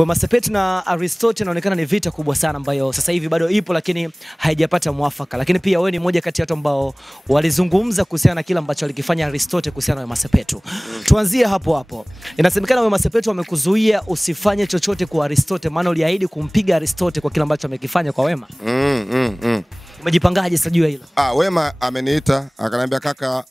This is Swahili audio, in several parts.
Wema Sepetu na Aristotle inaonekana ni vita kubwa sana ambayo sasa hivi bado ipo lakini haijapata mwafaka. Lakini pia wewe ni mmoja kati ya watu ambao walizungumza kuhusiana na kile ambacho alikifanya Aristotle kuhusiana na Wema Sepetu. Tuanzie hapo hapo. Inasemekana Wema Sepetu amekuzuia usifanye chochote kwa Aristotle maana uliahidi kumpiga Aristotle kwa kile ambacho amekifanya kwa Wema. Mm, mm, mm. Umejipangaje sasa juu ya hilo? Ah, Wema ameniita akaniambia, kaka,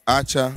acha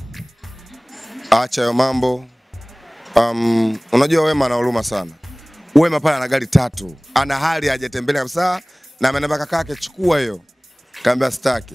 acha hayo mambo. Um, unajua Wema ana huruma sana. Wema pale ana gari tatu, ana hali hajatembelea kabisa, na amenambia kaka yake, chukua hiyo. Kaambia sitaki.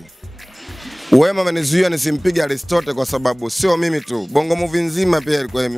Wema amenizuia nisimpige Aristote kwa sababu sio mimi tu, Bongo Movie nzima pia ilikuwa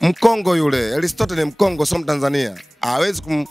Mkongo yule. Aristote ni Mkongo, sio Mtanzania. Hawezi kum,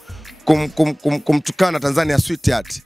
kum, kum, kum, kumtukana Tanzania sweetheart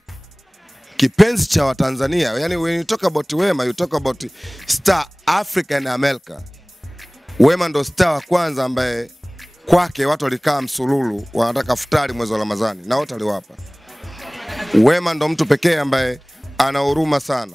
kipenzi cha Watanzania. Yani when you talk about Wema, you talk about star Africa and America. Wema ndo star wa kwanza ambaye kwake watu walikaa msululu wanataka futari mwezi wa Ramadhani na wote aliwapa. Wema ndo mtu pekee ambaye ana huruma sana,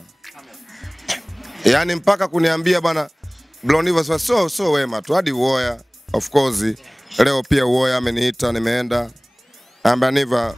yaani mpaka kuniambia bana Blondiva sasa so, so Wema tu hadi Uoya of course. Leo pia Uoya ameniita nimeenda, amba Niva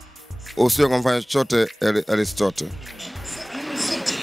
usije kumfanya chochote Aristote.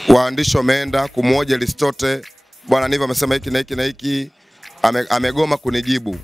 Waandishi wameenda kumwoja Aristotle, bwana Niva amesema hiki na hiki na hiki, ame, amegoma kunijibu.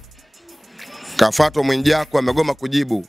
Kafatwa Mwijaku amegoma kujibu.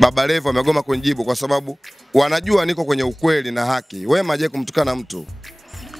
Baba Levo amegoma kunijibu kwa sababu wanajua niko kwenye ukweli na haki. Wema je kumtukana mtu,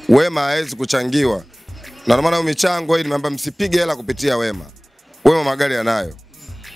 Wema hawezi kuchangiwa, na ndio maana michango hii nimeambia msipige hela kupitia Wema. Wema magari yanayo.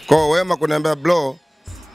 Kwa Wema kuniambia bro,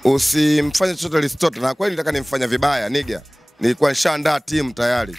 usimfanye chochote listote na kweli nataka nimfanya vibaya niga, nilikuwa nishaandaa timu tayari.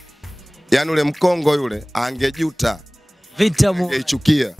Yaani ule mkongo yule angejuta, Vita mu... angeichukia,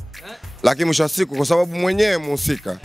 lakini mwisho wa siku kwa sababu mwenyewe mhusika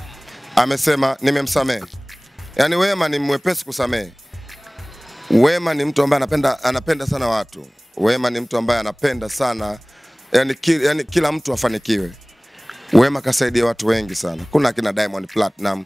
amesema nimemsamehe. Yaani Wema ni mwepesi kusamehe. Wema ni mtu ambaye anapenda, anapenda sana watu. Wema ni mtu ambaye anapenda sana yani, ki, yani kila mtu afanikiwe. Wema kasaidia watu wengi sana. Kuna akina Diamond Platinum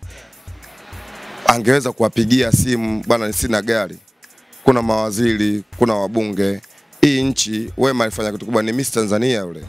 angeweza kuwapigia simu, bwana, sina gari. Kuna mawaziri, kuna wabunge. Hii nchi Wema alifanya kitu kubwa, ni Miss Tanzania yule.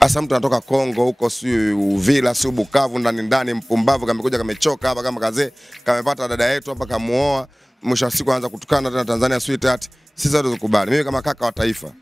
Hasa mtu anatoka Kongo huko, si Uvila, si Bukavu, ndani ndani, mpumbavu, kamekuja kamechoka hapa kama kazee, kamepata dada yetu hapa, kamuoa, mwisho wa siku anaanza kutukana tena Tanzania sweetheart. Sisi zote tukubali Mimi kama kaka wa taifa,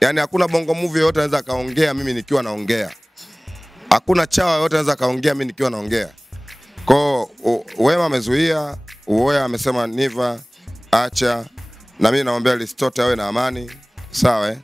yani hakuna bongo movie yoyote anaweza akaongea mimi nikiwa naongea, hakuna chawa yoyote anaweza akaongea mimi nikiwa naongea. Kwa Wema amezuia, Uwoya amesema Niva acha, na mimi naomba Listote awe na amani, sawa eh?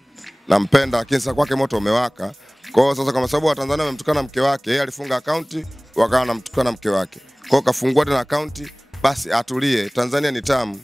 Nampenda, lakini sasa kwake moto umewaka. Kwa hiyo sasa, kama sababu Watanzania wamemtukana mke wake, yeye alifunga akaunti, wakawa wanamtukana mke wake. Kwa hiyo kafungua tena akaunti, basi atulie. Tanzania ni tamu.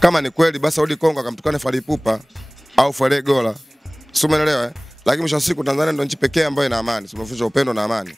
Kama ni kweli, basi arudi Kongo akamtukane Falipupa au Fally Gola, si umeelewa eh? Lakini mwisho wa siku Tanzania ndio nchi pekee ambayo ina amani, simefundisha upendo na amani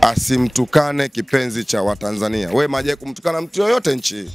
asimtukane kipenzi cha Watanzania. Wewe majaye kumtukana mtu yoyote nchi.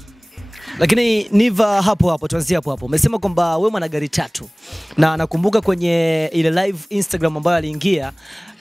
Lakini Niva, hapo hapo tuanzie hapo hapo. Umesema kwamba Wema ana gari tatu, na nakumbuka kwenye ile live Instagram ambayo aliingia,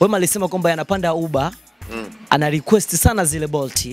Wema alisema kwamba anapanda Uber Mm. ana request sana zile Bolt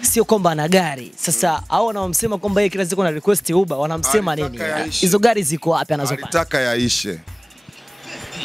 sio kwamba ana gari sasa. mm. Au wanaomsema kwamba yeye kila siku ana request Uber wanamsema nini? Hizo gari ziko wapi anazopanda? alitaka yaishe.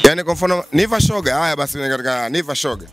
Yaani kwa mfano Niva Shoga, haya basi ni katika Niva Shoga.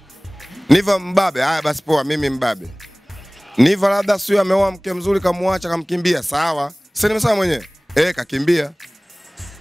Niva Mbabe, haya basi poa, mimi Mbabe. Niva labda sio ameoa mke mzuri kamwacha kamkimbia, sawa. Sasa nimesema mwenyewe. Eh, kakimbia.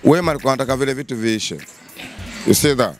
Wema alikuwa anataka vile vitu viishe. You see that?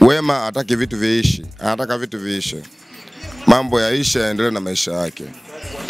Wema hataki vitu viishi, anataka vitu viishe. Mambo yaishe, yaendelee na maisha yake.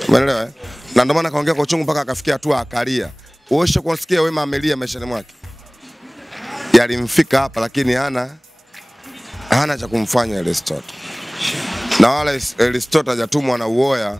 Umeelewa? eh? Na ndio maana kaongea kwa uchungu mpaka akafikia hatua akalia. Uoshe kusikia Wema amelia maishani mwake. Yalimfika hapa lakini hana hana cha kumfanya Aristotle. Na wala Aristotle hajatumwa na uoya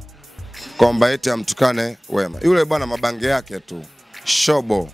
kwamba eti amtukane Wema. Yule bwana mabange yake tu. Shobo.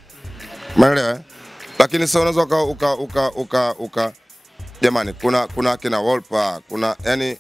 Umeelewa? eh? Lakini sasa unaweza uka, uka, uka, uka, uka jamani kuna kuna akina Wolpa, kuna yani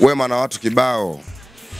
Wema na watu kibao.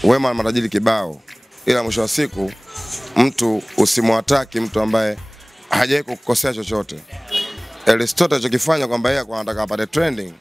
Wema na matajiri kibao. Ila mwisho wa siku mtu usimwataki mtu ambaye hajawahi kukosea chochote. Aristotle alichokifanya kwamba yeye kwa anataka apate trending,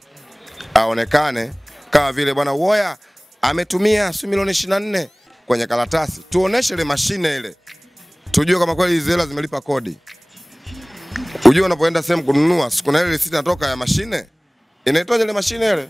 aonekane kama vile bwana Woya ametumia si milioni 24 kwenye karatasi, tuoneshe ile mashine ile, tujue kama kweli hizo hela zimelipa kodi. Ujue unapoenda sehemu kununua, si kuna ile risiti inatoka ya mashine, inaitwaje ile mashine ile?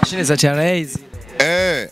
Mashine za TRA hizi. Eh.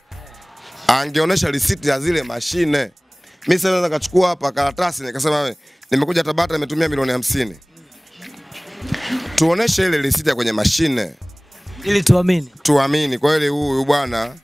angeonesha risiti ya zile mashine. Mimi sasa naweza kachukua hapa karatasi nikasema nimekuja Tabata nimetumia milioni hamsini. Tuoneshe ile risiti ya kwenye mashine ili tuamini. tuamini Kwa hiyo huyu bwana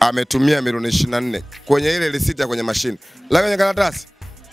ametumia milioni 24 kwenye ile risiti ya kwenye mashine, lakini kwenye karatasi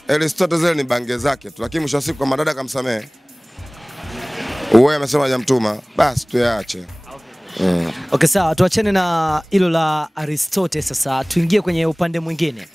Aristotle zile ni bange zake tu, lakini mwisho wa siku kama dada kamsamehe, uwe amesema hajamtuma, basi tuyaache. Mm. Okay, sawa, tuachane na hilo la Aristote sasa, tuingie kwenye upande mwingine.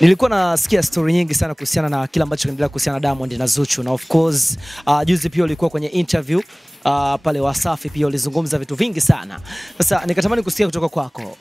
Nilikuwa nasikia story nyingi sana kuhusiana na kile ambacho kinaendelea kuhusiana na Diamond na Zuchu na of course uh, juzi pia ulikuwa kwenye interview uh, pale Wasafi pia ulizungumza vitu vingi sana. Sasa nikatamani kusikia kutoka kwako.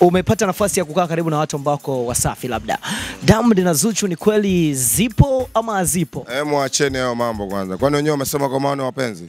Umepata nafasi ya kukaa karibu na watu ambao Wasafi, labda Diamond na Zuchu ni kweli zipo ama hazipo? Eh, mwacheni hayo mambo kwanza, kwani wenyewe wamesema kama wao ni wapenzi?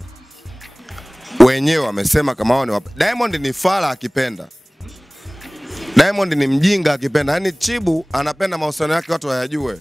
Wenyewe wamesema kama wao ni wapenzi. Diamond ni fala akipenda, Diamond ni mjinga akipenda, yaani Chibu anapenda mahusiano yake watu wayajue.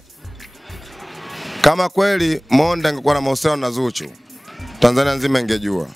Kama kweli Monde angekuwa na mahusiano na Zuchu, Tanzania nzima ingejua.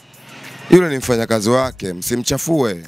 Yule ni mfanyakazi wake, msimchafue.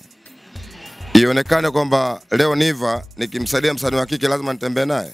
Ionekane kwamba leo Niva nikimsaidia msanii wa kike lazima nitembee naye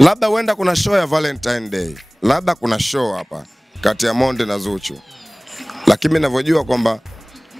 labda huenda kuna show ya Valentine Day, labda kuna show hapa kati ya Monde na Zuchu, lakini ninavyojua kwamba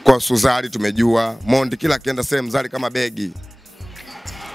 kwa Suzari tumejua Monde kila akienda sehemu Zari kama begi.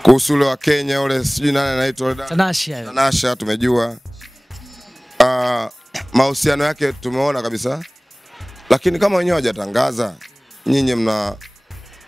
Kuhusu ule wa Kenya ule sijui nani anaitwa Tanasha. Tanasha tumejua. Uh, mahusiano yake tumeona kabisa, lakini kama wenyewe hawajatangaza, nyinyi mna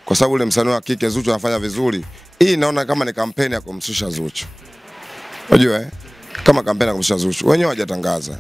kwa sababu ule msanii wa kike Zuchu anafanya vizuri. Hii naona kama ni kampeni ya kumshusha Zuchu. Unajua eh? Kama kampeni ya kumshusha Zuchu. Wenyewe hawajatangaza.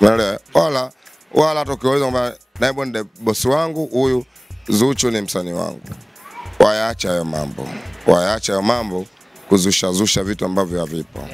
Unaelewa? Wala wala hata kwamba Diamond ni bosi wangu, huyu Zuchu ni msanii wangu. wayaacha hayo mambo. wayaacha hayo mambo kuzusha zusha vitu ambavyo havipo.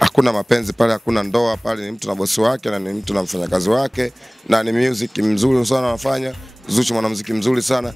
Hakuna mapenzi pale, hakuna ndoa pale, ni mtu na bosi wake na ni mtu na mfanyakazi wake na ni music mzuri sana anafanya. Zuchu mwanamuziki mzuri sana.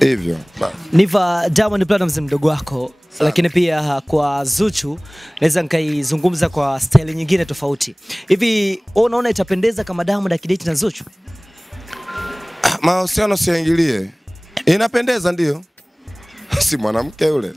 Hivyo. Niva Diamond Platnumz mdogo wako, lakini pia kwa Zuchu naweza nikaizungumza kwa style nyingine tofauti. Hivi wewe unaona itapendeza kama Diamond akidate na Zuchu? mahusiano siyaingilie. Inapendeza ndio, si mwanamke yule,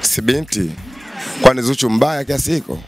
si binti. Kwani Zuchu mbaya kiasi hiko?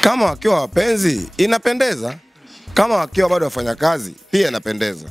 Kama wakiwa wapenzi inapendeza, kama wakiwa bado wafanya kazi pia inapendeza.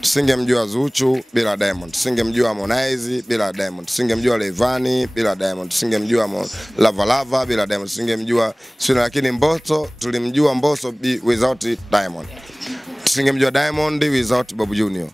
Tusingemjua Zuchu bila Diamond, tusingemjua Harmonize bila Diamond, tusingemjua Levani bila Diamond, tusingemjua Lava Lava bila Diamond, tusingemjua sio, lakini Mbosso tulimjua Mbosso bi- without Diamond. Tusingemjua Diamond without Bob Junior,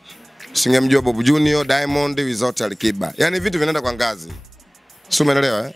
tusingemjua Bob Junior Diamond without Alikiba. Yani vitu vinaenda kwa ngazi, si umeelewa eh?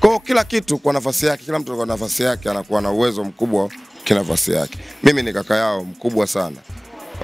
Kwa kila kitu kwa nafasi yake, kila mtu kwa nafasi yake anakuwa na uwezo mkubwa kinafasi nafasi yake. Mimi ni kaka yao mkubwa sana,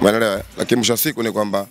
umeelewa eh? Lakini mwisho siku ni kwamba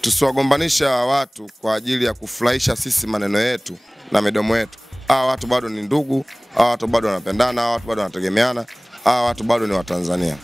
tusiwagombanisha watu kwa ajili ya kufurahisha sisi maneno yetu na midomo yetu. Hawa watu bado ni ndugu, hawa watu bado wanapendana, hawa watu bado wanategemeana, hawa watu bado ni Watanzania.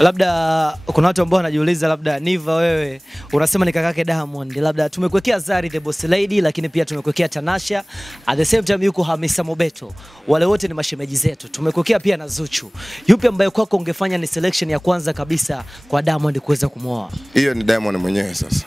Labda kuna watu ambao wanajiuliza, labda Niva, wewe unasema ni kakake Diamond, labda tumekuwekea Zari the Boss Lady, lakini pia tumekuwekea Tanasha, at the same time yuko Hamisa Mobeto, wale wote ni mashemeji zetu. Tumekuwekea pia na Zuchu. Yupi ambaye kwako ungefanya ni selection ya kwanza kabisa kwa Diamond kuweza kumwoa Hiyo ni Diamond mwenyewe sasa.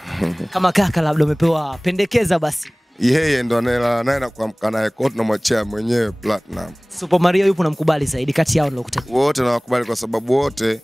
kama kaka? Labda umepewa pendekeza, basi yeye ndo anayelala naye na kuamka naye kwa tunamwachia mwenyewe Platinum. Super Mario yupo na mkubali zaidi kati yao nilokutajia. Wote nawakubali kwa sababu wote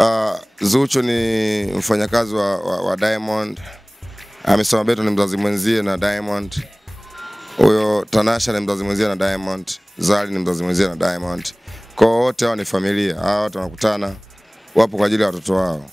uh, Zuchu ni mfanyakazi wa, wa, wa Diamond. Amesoma Beto ni mzazi mwenzie na Diamond. Huyo Tanasha ni mzazi mwenzie na Diamond. Zari ni mzazi mwenzie na Diamond. Kwa wote hao ni familia. Hao watu wanakutana wapo kwa ajili ya watoto wao.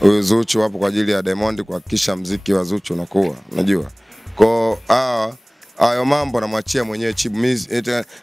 Huyu Zuchu wapo kwa ajili ya Diamond kuhakikisha mziki wa Zuchu unakuwa, unajua. Kwa hawa hayo mambo namwachia mwenyewe Chibu.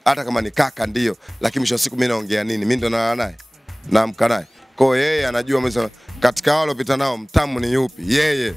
Hata kama ni kaka ndio, lakini mwisho wa siku mimi naongea nini? Mimi ndo nalala naye. Naamka naye. Kwa yeye anajua mwisho katika wale waliopita nao mtamu ni yupi? Yeye.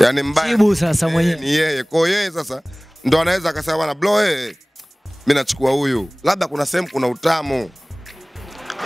yani mbaya. Chibu sasa Eh, mwenyewe. Ni yeye. Kwa yeye sasa ndo anaweza akasema bwana bro eh mimi nachukua huyu. Labda kuna sehemu kuna utamu.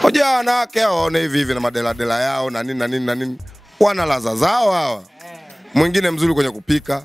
Hoja wanawake hao waone hivi hivi na madeladela yao na nini na nini na nini. Wana laza zao hawa. Mwingine mzuri kwenye kupika,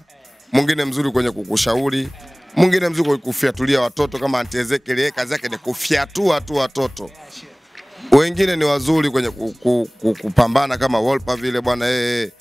mwingine mzuri kwenye kukushauri, mwingine mzuri kwenye kufyatulia watoto kama Auntie Ezekiel, kazi yake ni kufyatua tu watoto. Wengine ni wazuri kwenye ku, ku, ku, kupambana kama Wolper vile bwana yeye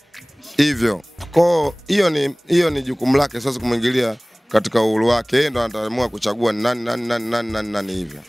hivyo. Kwa hiyo ni hiyo ni jukumu lake, sasa kumwingilia katika uhuru wake. Yeye ndo ataamua kuchagua ni nani nani nani nani nani, nani hivyo.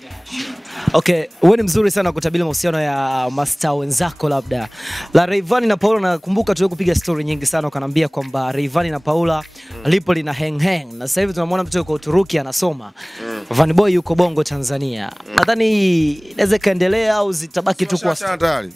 Okay, wewe ni mzuri sana kutabiri mahusiano ya mastaa wenzako labda. La Rayvanny na Paula nakumbuka tuwe kupiga story nyingi sana ukaniambia kwamba Rayvanny na Paula mm. lipo lina hang hang. Na sasa hivi tunamwona mtu yuko Uturuki anasoma. Mm. Van Boy yuko Bongo Tanzania. Mm. Nadhani inaweza kaendelea au zitabaki tu kwa hatari.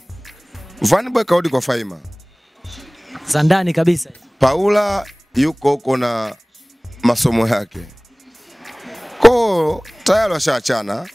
Van Boy kaudi kwa Faima. za ndani kabisa. Paula yuko huko na masomo yake. Ko tayari washaachana.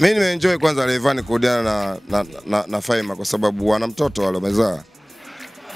Mimi nimeenjoy kwanza Rayvanny kuhudiana na, na, na, na Faima kwa sababu wana mtoto wale wamezaa.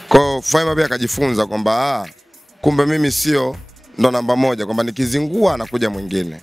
Kwa Faima pia akajifunza kwamba ah, kumbe mimi sio ndo namba moja, kwamba nikizingua anakuja mwingine.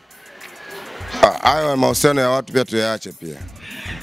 Ah, Hayo mahusiano ya watu pia tuyaache pia.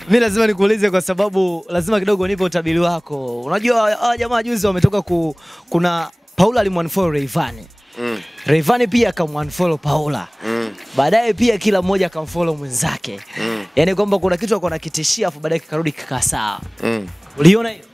Mimi lazima nikuulize kwa sababu lazima kidogo nipe utabiri wako. Unajua hawa jamaa juzi wametoka ku, kuna Paula alimwanfollow Rayvanny. Mm. Rayvanny pia akamwanfollow Paula. Mm. Baadaye pia kila mmoja akamfollow mwenzake. Mm. Yaani kwamba kuna kitu alikuwa anakitishia afu baadaye kikarudi kikaa sawa. Mm. Uliona hiyo?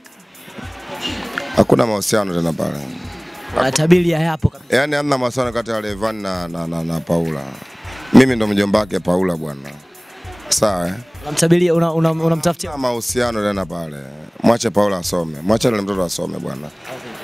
Hakuna mahusiano tena pale. Kuna tabiri ya hapo kabisa. Yaani hamna mahusiano kati ya Levan na, na, na, na Paula. Mimi ndo mjomba wake Paula bwana. Sawa eh? Unamtabiria una, una, unamtafutia mahusiano tena pale. Mwache Paula asome. Mwache mtoto asome bwana.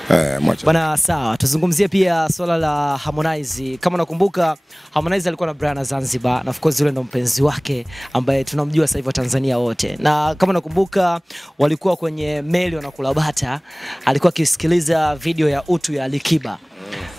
Eh. Bwana, sawa, tuzungumzie pia swala la Harmonize. Kama unakumbuka Harmonize alikuwa na Brian Zanzibar, na of course yule ndo mpenzi wake ambaye tunamjua sasa hivi Tanzania wote, na kama unakumbuka walikuwa kwenye meli wanakula bata, alikuwa akisikiliza video ya utu ya Alikiba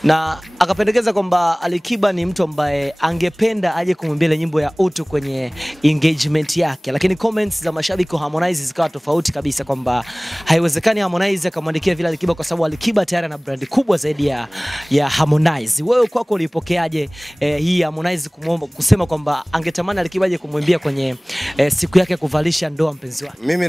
na akapendekeza kwamba Alikiba ni mtu ambaye angependa aje kumwimbia ile nyimbo ya utu kwenye engagement yake, lakini comments za mashabiki wa Harmonize zikawa tofauti kabisa, kwamba haiwezekani Harmonize akamwandikia vile Alikiba kwa sababu Alikiba tayari ana brandi kubwa zaidi ya, ya Harmonize. Wewe kwako ulipokeaje eh, hii Harmonize kumwomba kusema kwamba angetamani Alikiba aje kumwimbia kwenye eh, siku yake ya kuvalisha ndoa mpenzi wake? Mimi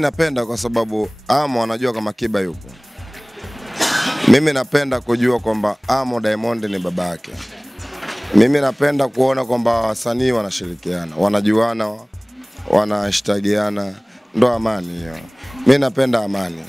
napenda kwa sababu Amo anajua kama Kiba yupo. Mimi napenda kujua kwamba Amo Diamond ni baba yake. Mimi napenda kuona kwamba wasanii wanashirikiana, wanajuana, wanashtagiana, ndo amani hiyo. Mimi napenda amani.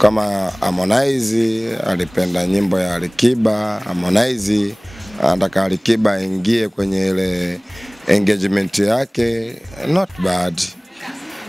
Kama Harmonize alipenda nyimbo ya Alikiba, Harmonize anataka Alikiba aingie kwenye ile engagement yake, not bad.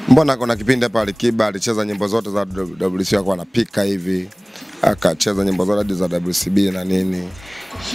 Mbona kuna kipindi hapa Alikiba alicheza nyimbo zote za WC akawa anapika hivi, akacheza nyimbo za hadi za WCB na nini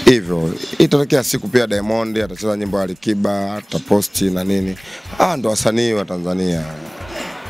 hivyo. Itatokea siku pia Diamond atacheza nyimbo ya Alikiba, ataposti na nini. Ah, ndo wasanii wa Tanzania.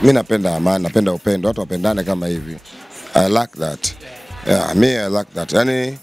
Mi napenda amani, napenda upendo, watu wapendane kama hivi. I like that. Yeah, me I like that. Yani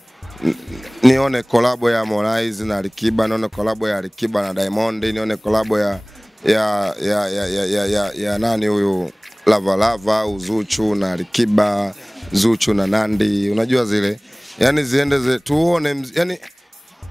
nione kolabo ya Harmonize na Alikiba, nione kolabo ya Alikiba na Diamond, nione kolabo ya ya ya ya ya, ya, ya, ya nani huyu Lavalava Lava au na Alikiba, Zuchu na Nandi, unajua zile yani ziende ze, tuone mz, yani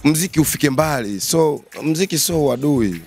mziki ufike mbali, so mziki so uadui.